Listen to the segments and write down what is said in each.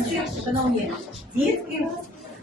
гості, шановні дітки.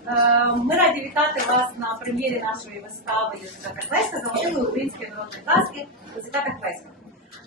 Е, Ми раді вітати вас на прем'єрі нашої вистави Язика Квеста, заводили української народної казки Язика Квеста.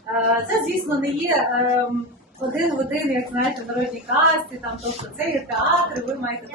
Е, Це, звісно, не є ем, один в один, як знаєте, казці, там, тобто це є театр, ви маєте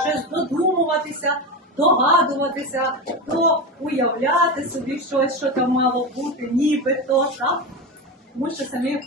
щось додумуватися, догадуватися, то уявляти собі щось, що там мало бути, нібито, так? Тому що самі, е,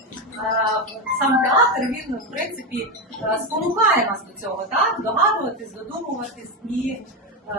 сам театр, він, в принципі, е, спонукає нас до цього, так? Догадуватись, додумуватись і е,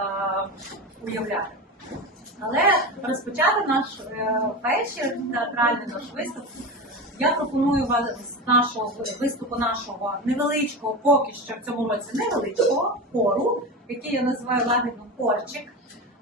уявляти. Але розпочати наш е, вечір, театральний наш виступ, я пропоную вас з нашого виступу нашого невеличкого, поки що в цьому році невеличкого хору, який я називаю лагідно хорчик.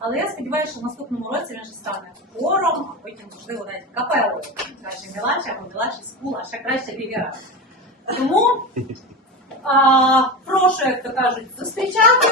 Але я сподіваюся, що в наступному році він вже стане хором, а потім, можливо, навіть капелою. Краще Мілача або Мілача Скула, а ще краще Вівіра. Тому а, прошу, як то кажуть, зустрічати.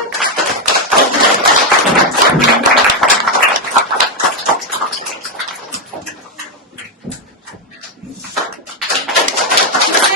Це,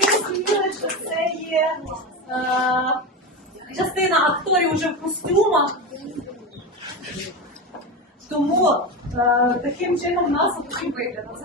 я хотіла, що це є е, частина акторів вже в костюмах. Тому е, таким чином у нас такий вигляд. А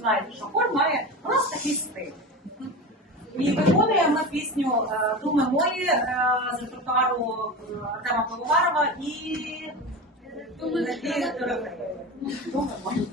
Знаєте, що хор має нас такий стиль. І виконуємо пісню е, Думи мої е, з репертуару е, Артема Пивоварова і. Думи мої.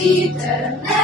peter.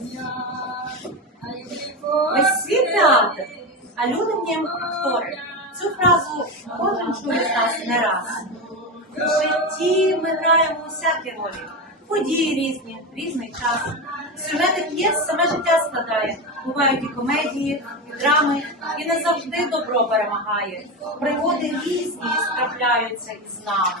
Не завжди добро перемагає. Пригоди різні трапляються із нами.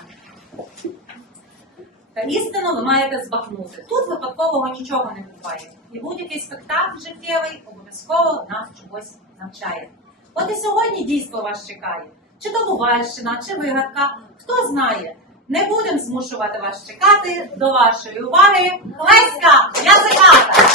Та істину ви маєте збагнути. Тут випадкового нічого не буває. І будь-який спектакль життєвий обов'язково нас чогось навчає. От і сьогодні дійство вас чекає. Чи то Бувальщина, чи вигадка, хто знає. Не будемо змушувати вас чекати. До вашої уваги Леська язиката!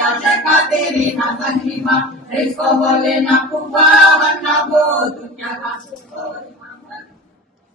Катерина Загріба, Рисковолина Кубава на воду тяга.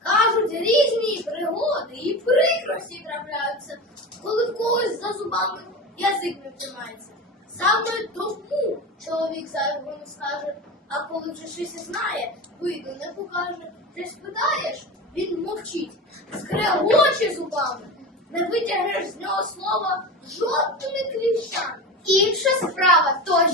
Кажуть, різні пригоди і прикрості трапляються, коли в когось за зубами язик не втримається. Саме тому чоловік зайвого не скаже, а коли вже щось знає, виду не покаже. Ти спитаєш, він мовчить, скрегоче зубами, не витягнеш з нього слова жодними кліщами. Інша справа то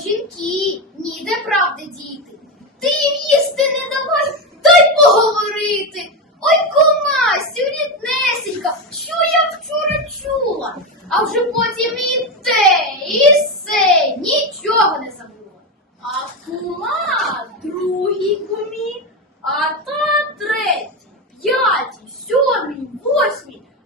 жінки, ніде правди діти. Ти їм їсти не давай, дай поговорити. Ой, комасю, ріднесенька, що я вчора чула, а вже потім і те, і все, нічого не забула. А кума другій кумі, а та третій, п'ятій, сьомій, восьмій,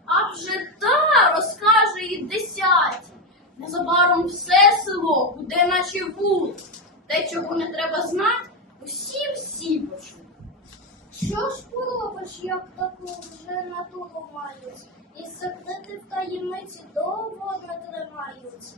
а вже та розкаже і десятій. Незабаром все село буде наче вулиць. Те, чого не треба знати, усі всі почнуть. Що ж поробиш, як таку вже надовго мають, і секрети в таємниці довго не тримаються.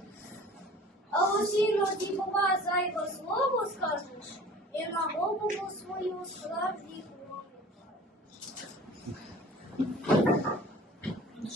А ось іноді бува зайве слово скажеш, і на голову свою справді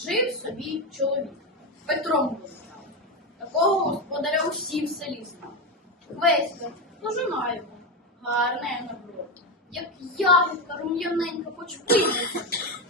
Жив собі чоловік, Петром був. Такого господаря усі в селі знав. Веська, пожина його, гарне набро, як ягідка рум'яненька, пильниця.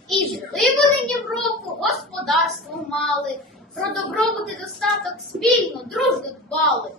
І жили вони року, господарство мали, про добробут і достаток спільно, дружно дбали.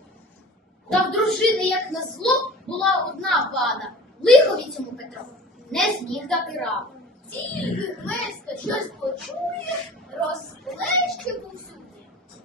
Та в дружини, як на зло, була одна вада. Лихові цьому Петро не зміг дати раду. Тільки Веська щось почує, розплеще повсюди.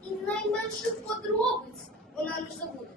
І найменших подробиць вона не забуде.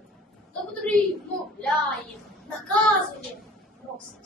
Добрий мовляє, наказує, просить.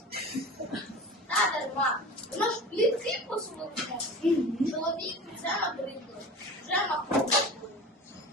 Та дарма, вона ж плітки послухає. Чоловік вже набридло, вже махнув.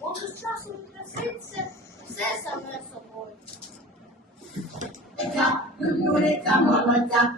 Може з часом краситься все саме собою. Юриця молодця.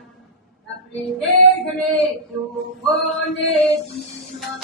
А прийде грецю, понеділок,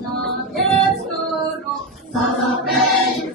на десорок, Соловей,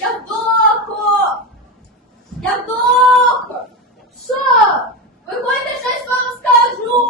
Явдохо! Явдохо! Що? Виходьте, щось вам скажу!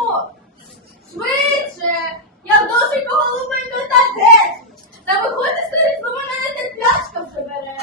Швидше! Явдошенько, голубенько, та де? Та виходьте, скоріше, бо мене не терплячка вже бере.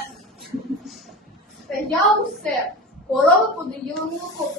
Та я усе. Корова подоїла молоко,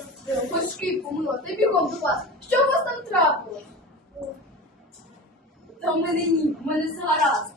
пошки помила, ти бігом до вас. Що у вас там трапилось? Та в мене ні, в мене все гаразд.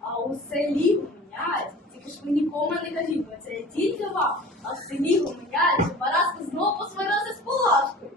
А у селі гомоняють. Тільки ж ви нікому не кажіть, бо це тільки вам. А в селі гомоняють, Параска знову посварилася з Полашкою.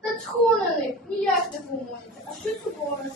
Та чху на них, ніяк не помоєте. А що цього не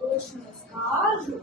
Точно скажу.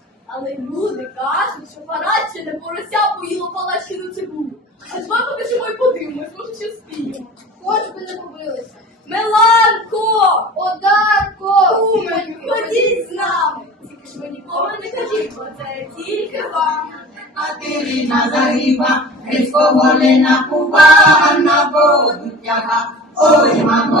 Але люди кажуть, що Парадче не порося поїло палащину цибулю. А ж вам покажемо і подивимось, може ще спіємо. Хоч би не побилися. Меланко! Одарко! Уменю, ходіть з нами! Тільки ж ви нікому не кажіть, бо це тільки вам. Катерина Загріба, Рисковолина Кубава на воду тяга. Ой, мамо,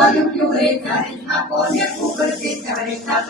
люблю гриця, на полі куберциця гриця.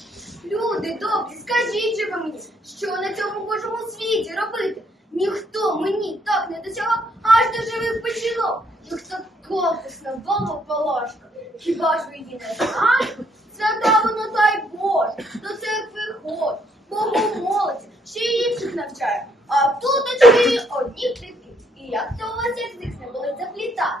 Скажіть мені, що на цьому божому світі робити? Ніхто мені так не досягав аж до живих печінок. Ніхто комписна баба палашка. Хіба ж ви її не знаєте? Свята воно дай Боже, до церкви ходить, Богу молиться, ще й інших навчає. А туточки одні птики. І як то у вас язик не болить заплітати?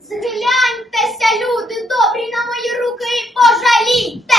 Згляньтеся, люди добрі, на мої руки і пожалійте!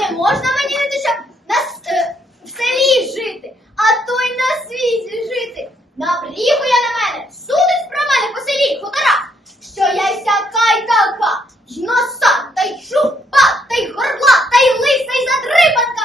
Не можна мені не ще на е, в селі жити, а то й на світі жити. Набріхує на мене, судить про мене по селі хутора, що я всяка й така, й носа, та й шупа, та й горла, та й лиса, й задрипанка.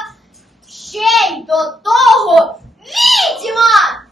до того відьма!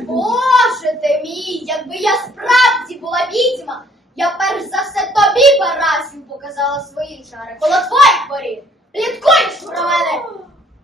Боже ти мій, якби я справді була відьма, я перш за все тобі, Парасю, показала свої чари коло твоїх порів. Пліткуєш про мене.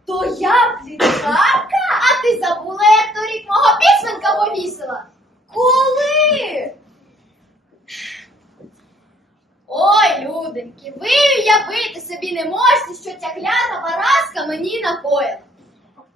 То я пліткарка? А ти забула, як торік мого пісенка повісила? Коли? Ой, люденьки, ви уявити собі не можете, що ця клята Параска мені накоїла.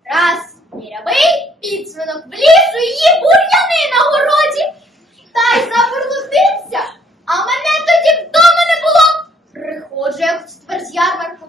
Раз мірявий підсвинок вліз у її бур'яни на городі та й завернутився, а мене тоді вдома не було. Приходжу я в четвер з ярмарку.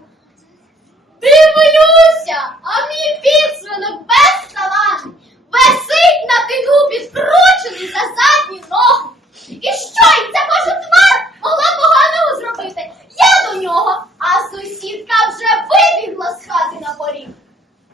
Дивлюся, а мій підсвинок без талант висить на тину підкручений за задні ноги. І що й ця кожа твар могла поганого зробити? Я до нього, а сусідка вже вибігла з хати на поріг.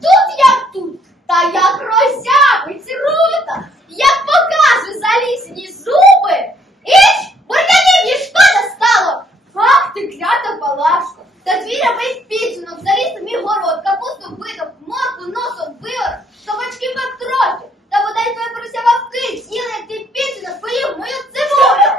Тут як тут, та як роззявить рута, як покаже залізні зуби. Іч, бур'янів їй шкода стало. Ах ти клята палашко, та звіря весь підсунок, заліз у мій город, капусту видав, морку носом вивер, собачки в трохи. Та бодай твоє порося вовки, з'їли, як ти підсунок, поїв мою цибулю.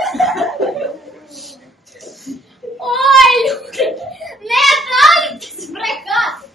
Ой, люди, не дайте збрехати.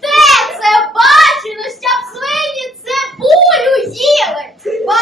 Де це бачено, щоб свині цибулю їли?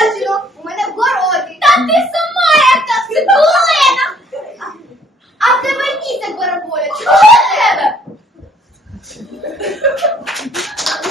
Бачено, у мене в городі. Та ти сама яка цибулина. А тебе нітик бараболя, чого в тебе?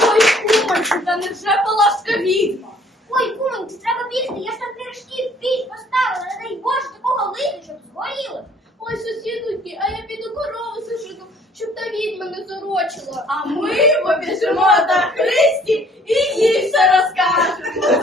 Ой, кумоньку, та невже палашка відьма? Ой, кумоньку, треба бігти, я ж там пиріжки в піч поставила, не дай Боже, такого лити, щоб згоріли. Ой, сусідоньки, а я піду корову сушину, щоб та відьма не зорочила. А ми побіжимо до Христі і їй все розкажемо.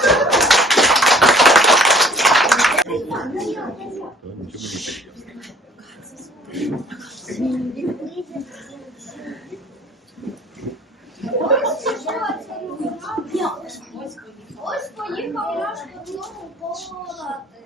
Ось поїхав наш додому погорати.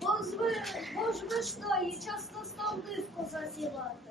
Бо ж ви, бо ж ви що, і часто став дивку засівати.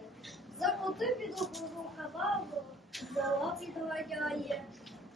Закоти під округу хабару, дала підганяє.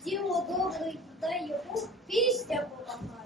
Тіло добре та йому пісня помагає.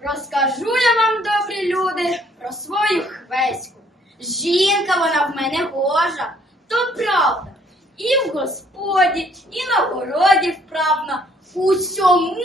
Розкажу я вам, добрі люди, про свою хвеську. Жінка вона в мене гожа, то правда. І в господі, і на городі вправна, усьому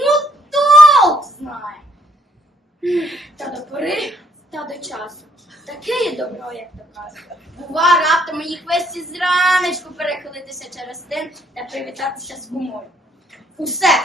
толк знає. Та до пори, та до часу. Таке є добро, як то кажуть. Бува раптом моїй хвесті зранечку перехилитися через тин та привітатися з кумою. Усе,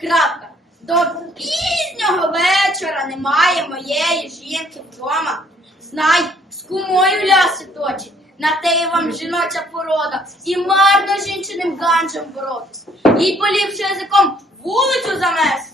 крапка. До пізнього вечора немає моєї жінки вдома. Знай, з кумою ляси точить. На те є вам жіноча порода. І марно жінчиним ганджем боротись. Їй поліпше язиком вулицю замести.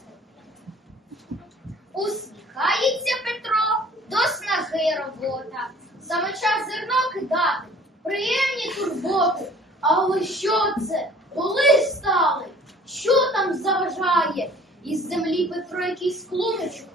Усміхається Петро, до снаги робота. Саме час зерно кидати, приємні турботи. Але що це? Коли стали? Що там заважає? Із землі Петро якийсь клуночок.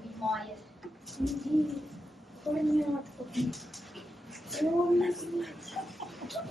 Ой,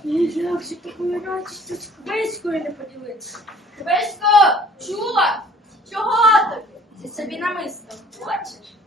Ну як же такою радістю з хвеською не поділитися? Хвесько, чула? Чого тобі? Ти собі намисто. Хочеш?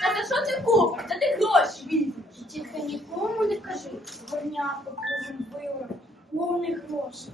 Та за що ти купиш? Та ти гроші візьмеш. Тільки нікому не кажи, горняко кожен вила, повних грошей.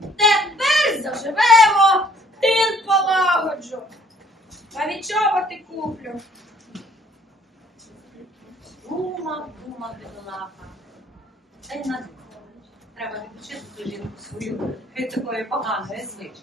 Тепер заживемо, тин полагоджу. А від чого ти куплю? Думав, думав, бідолаха. Та й надумав. Треба відпочити жінку свою від такої поганої звички.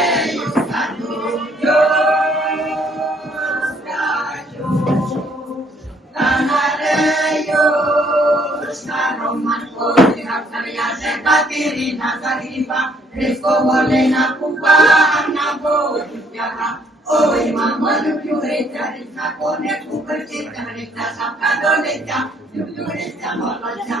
Nazarimba, бачимо осеня, а й не поселі славя. Соловею садую, скачу, та на рею, шаром Маркові, В'яже Катерина загиба, Грицько Волина купа, на воду тяга. Ой, мамо, люблю гриця, гриць на конику, перчиця, гриця, шапка до лиця, люблю гриця, молодця.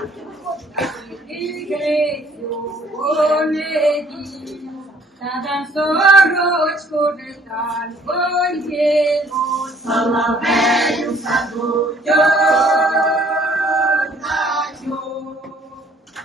І Грицю, о неділю, та дам сорочку деталь, ангелу, Соловею в саду, дьонаю,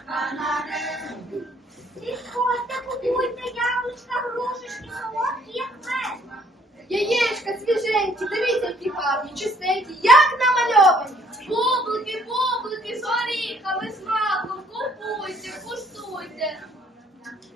канарею. Підходьте, купуйте яблучка, грушечки, солодкі, як весна. Яєчка свіженькі, дивіться, які гарні, чистенькі, як намальовані. Бублики, бублики з горіхами, з маком, купуйте, куштуйте.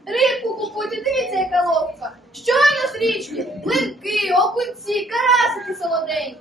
Рибку купуйте, дивіться, яка ловка. Щойно з річки, плинки, окунці, карасики солоденькі.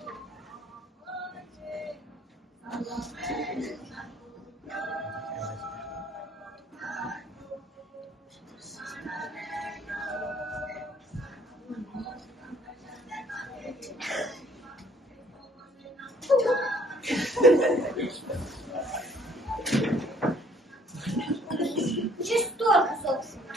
Чисторка, собственно.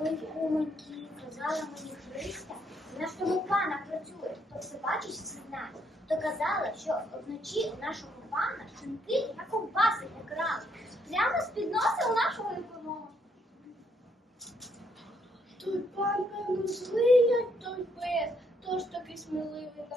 Ой, кумоньки, казала мені Христа, вона ж пана працює, бачить, все знає. То казала, що вночі у нашого пана шинки та ковбаси якраз прямо з-під у нашого економа. Той пан, певно, злий,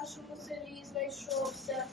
нашому селі знайшовся.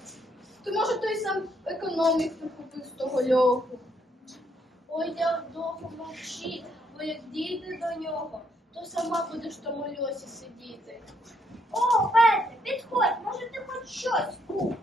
То може той сам економік прикупив з того льоху. Ой, я вдовго мовчи, бо як дійде до нього, то сама будеш в тому льосі сидіти. О, Петре, підходь, може ти хоч щось купиш.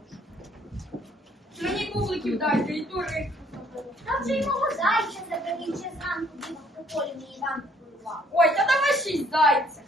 Мені бубликів дайте, і ту рибку заберу. Та вже й мого зайця заберіть, ще зранку бігав по полі Іван полював. Ой, та давай шість зайця.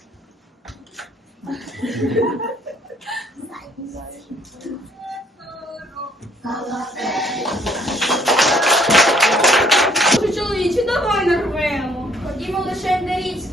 Чоловіче, давай нарвемо. Ходімо лише до річки.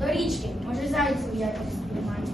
До річки. Може зайців якось спіймати.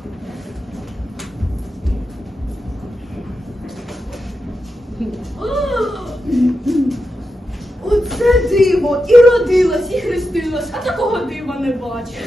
Оце диво! І родилась, і хрестилась, а такого дива не бачила.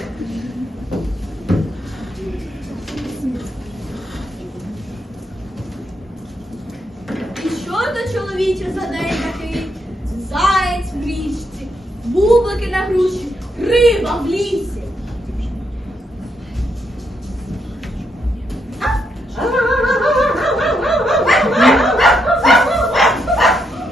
І що то чоловіче за день такий? Заєць в річці, бублики на груші, риба в лісі.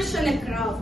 Більше не крав.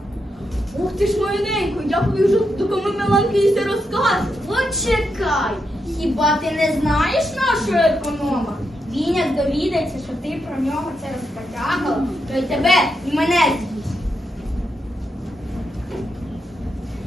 Ух ти ж моєненько, я повіжу до кому Меланкійся розказ. От чекай, хіба ти не знаєш нашого економа? Він як довідається, що ти про нього це розпотягала, то й тебе, і мене з'їсть.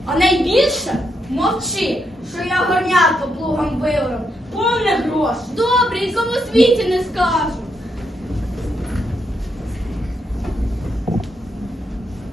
А найбільше мовчи, що я горнятко плугом вивором. Повне грош. Добре, і кому світі не скажу.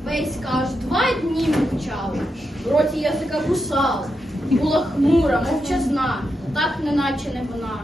Весь каж два дні мовчали, в роті язика кусала, була хмура, мовчазна, так неначе не вона.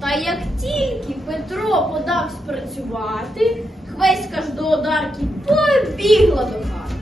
Та як тільки Петро подав спрацювати, Хвеська ж до одарки побігла до хати.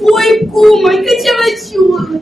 Ой, кумонька, чого чули?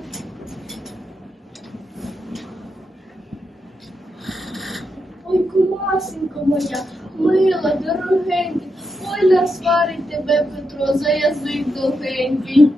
Ой, кумасенько моя, мила, дорогенька, ой, насварить тебе, Петро, за язик довгенький.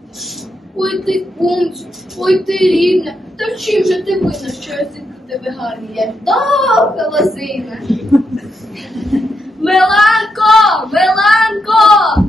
Ой, ти кумче, ой, ти рідна, та в чим же ти винна, що язик у тебе гарний, як довга лозина. Миланко, Миланко!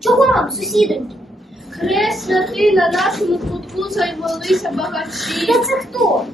Чого вам, сусідоньки? Хресна ти на нашому кутку зайвалися багачі. Та це хто?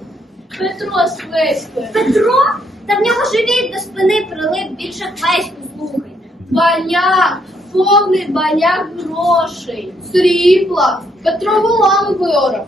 Петро з Феською. Петро? Та в нього живіт до спини прилип більше хвеську слухайте. Паняк, повний баняк грошей, срібла, Петрову ламу виорав.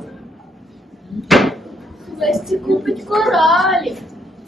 Хвесті купить коралі,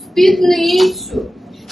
спідницю.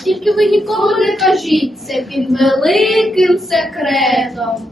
Тільки ви нікому не кажіть, це під великим секретом.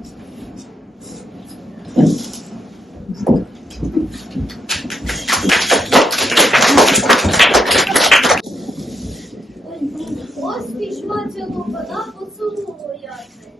Ось пішла ціловина поцілуяти.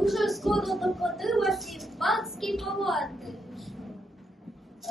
Уже скоро докотилась і панські палати.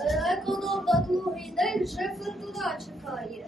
Економ на другий день вже фертуна чекає.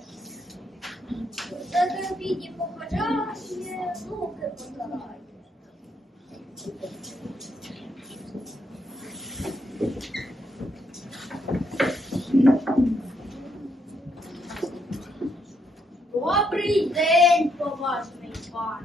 За терпінні походжає, руки потирає. Добрий день, поважний пан.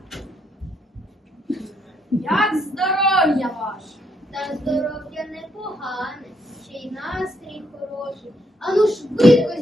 Як здоров'я ваше? Та здоров'я непогане, ще й настрій хороший. Ану швидко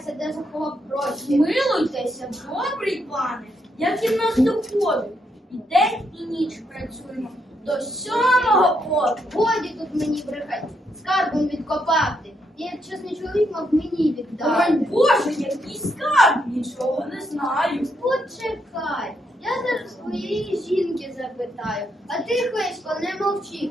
зізнавайся, де заховав гроші. Милуйтеся, добрий пане, як і в нас доходить. І день, і ніч працюємо до сьомого поту. Годі тут мені брехать, скарбом відкопав ти. Я як чесний чоловік мав мені Ой, віддати. Боже, який скарб, нічого не знаю. Почекай, я зараз своєї жінки запитаю, а ти, Хвесько, не мовчи,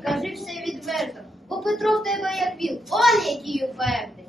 кажи все відверто, бо Петро в тебе як він, он який упевний.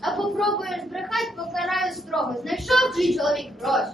А попробуєш строго. Знайшов твій чоловік гроші.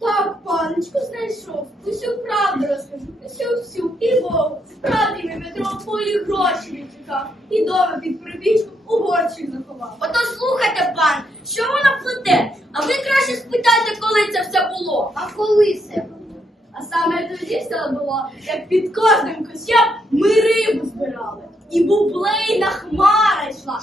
Так, паночку, знайшов. Усю правду розкажу, усю всю і Богу. Справді мій Петро твої гроші відчекав. І дома під прибічку у горщик заховав. Ото слухайте, пан, що вона плете? А ви краще спитайте, коли це все було. А коли це було? А саме тоді все було, як під кожним кущем ми рибу збирали. І бублейна хмара йшла,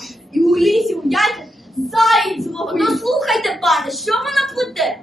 і у лісі у яйцях заєць. Ну слухайте, пане, що вона плете?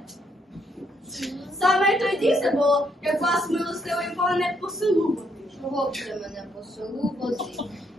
Саме тоді все було, як вас милостивий пане по селу водив. Чого б ти мене по селу?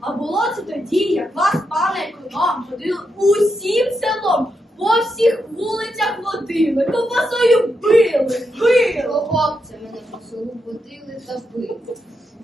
А було це тоді, як вас, пане економ, водили усім селом, по всіх вулицях водили, ковбасою били, били. Це мене по селу водили та били?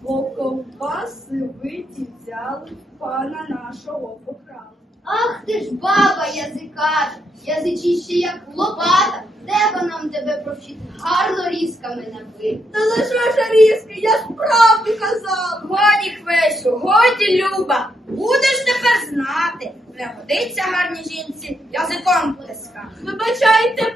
Бо ковбаси биті взяли пана нашого покрали. Ах ти ж баба язиката, язичище як лопата. Треба нам тебе провчити гарно різками набити. Та за що ж різки? Я ж правду казав. Годі, Хвесю, годі, Люба. Будеш тепер знати. Не годиться гарній жінці язиком плескати. Вибачайте,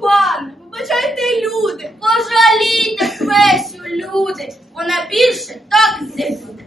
пане, вибачайте, люди. Пожалійте, Хвесю, люди. Вона більше так не буде.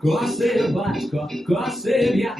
Косив батько, косив я,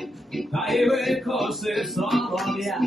та й викосив солов'я,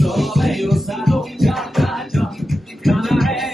соловей у саду, тьотатьо, канарея стала,